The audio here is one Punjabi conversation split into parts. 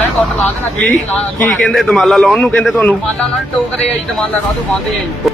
ਮੈਂ ਕੁੱਟ ਲਾ ਦੇਣਾ ਕੀ? ਕੀ ਕਹਿੰਦੇ? ਦਮਾਲਾ ਲਾਉਣ ਨੂੰ ਕਹਿੰਦੇ ਤੁਹਾਨੂੰ? ਮਾਲਾ ਨਾਲ ਟੋਕਦੇ ਆ ਜੀ ਦਮਾਲਾ ਕਾਹਤੋਂ ਬੰਦੇ ਆ ਜੀ।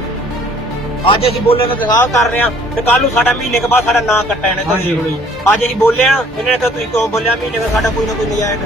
ਅੱਜ ਅਸੀਂ ਬੋਲੇ ਨੂੰ ਦਿਖਾ ਕਰ ਰਹੇ ਹਾਂ ਤੇ ਕੱਲ ਨੂੰ ਸਾਡਾ ਮਹੀਨੇ ਕੇ ਬਾਅਦ ਸਾਡਾ ਨਾਂ ਕੱਟਿਆ ਤੁਸੀਂ। ਕੋਲ ਅੱਜ ਅਸੀਂ ਬੋਲੇ ਆ ਇਹਨੇ ਨੇ ਕਿਹਾ ਤੁਸੀਂ ਕਿਉਂ ਬੋਲਿਆ? ਮਹੀਨੇ ਦਾ ਸਾਡਾ ਕੋਈ ਨਾ ਕੋਈ ਨਜਾਇਜ਼।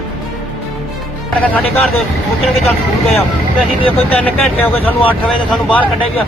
ਅਗਰ ਸਾਡੇ ਘਰ ਦੇ ਪੁੱਛਣਗੇ ਚੱਲ ਸਕੂਲ ਗਏ ਆ। ਤੇ ਅਸੀਂ ਦੇਖੋ 3 ਘੰਟੇ ਹੋ ਗਏ ਸਾਨੂੰ 8 ਵਜੇ ਤੇ ਸਾਨੂੰ ਬਾਹਰ ਕੱਢਿਆ ਗਿਆ।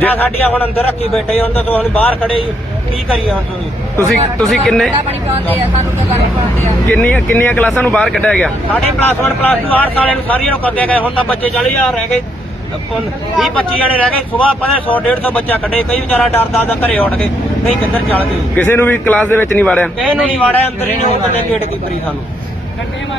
ਜਾਂ ਸਾਡੀਆਂ ਹੁਣ ਅੰਦਰ ਰੱਖੀ ਬੈਠੇ ਹੁਣ ਤਾਂ ਤੁਹਾਨੂੰ ਬਾਹਰ ਖੜੇ ਜੀ। ਕੀ ਕਰੀਏ ਹੁਣ ਤੁਸੀਂ? ਤੁਸੀਂ ਤੁਸੀਂ ਕਿੰਨੇ ਪਾਣੀ ਪਾਉਂਦੇ ਆ ਸਾਨੂੰ ਕਿਹੜਾ ਪਾਉਂਦੇ ਆ। ਕਿੰਨੀਆਂ ਕਿੰਨੀਆਂ ਕਲਾਸਾਂ ਨੂੰ ਬਾਹਰ ਕੱਢਿਆ ਗਿਆ? ਸਾਡੇ ਪਲੱਸ 1 ਪਲੱਸ 2 8 ਸਾਲਿਆਂ ਨੂੰ ਸਾਰੀਆਂ ਨੂੰ ਕਰਦੇ ਗਏ ਹੁਣ ਤਾਂ ਬੱਚੇ 40000 ਰਹਿ ਗਏ। 20 25 ਜਣੇ ਰਹਿ ਗਏ। ਸਵੇਰ ਪਤਾ 100 150 ਬੱਚਾ ਕੱਢੇ। ਕਈ ਵਿਚਾਰਾ ਡਰਦਾ ਦਾ ਘਰੇ ਉੱਠ ਗਏ ਕਈ ਕਿੱਧਰ ਚੱਲ ਗਏ। ਕਿਸੇ ਨੂੰ ਵੀ ਕਲਾਸ ਦੇ ਵਿੱਚ ਨਹੀਂ ਵਾੜਿਆ? ਕਿਸੇ ਨੂੰ ਨਹੀਂ ਵਾੜਿਆ ਅੰਦਰ ਹੀ ਨਹੀਂ ਉਹ ਕੱਲੇ ਗੇਟ ਕੀਪਰੀ ਸਾਨੂੰ।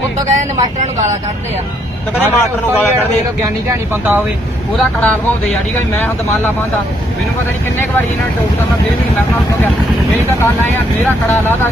ਉੱਤੋਂ ਕਹਿੰਦੇ ਨੇ ਮਾਸਟਰਾਂ ਨੂੰ ਗਾਲਾਂ ਕੱਢਦੇ ਆ। ਤੇ ਕਹਿੰਦੇ ਮਾਸਟਰ ਨੂੰ ਗਾਲਾਂ ਕੱਢਦੇ ਗਿਆਨੀ ਝਾਣੀ ਬੰਦਾ ਹੋਵੇ ਉਹਦਾ ਕੜਾ ਲਵਾਉਂਦੇ ਆ ਠੀਕ ਹੈ ਜੀ, ਮੈਂ ਹੁਣ ਦਮਾਲਾ ਪਾਉਂਦਾ ਮੈਨੂੰ ਪਤਾ ਨਹੀਂ ਕਿੰਨੇ ਕੁ ਵਾਰੀ ਇਹਨਾਂ ਨੇ ਟੋਕਦਾ ਮੈਂ ਫੇਰ ਵੀ ਮੈਂ ਨਾਲ ਹੋ ਗਿਆ ਮੇਰੀ ਤਾਂ ਗੱਲ ਆਇਆ ਮੇਰਾ ਕੜਾ ਲਾਦਾ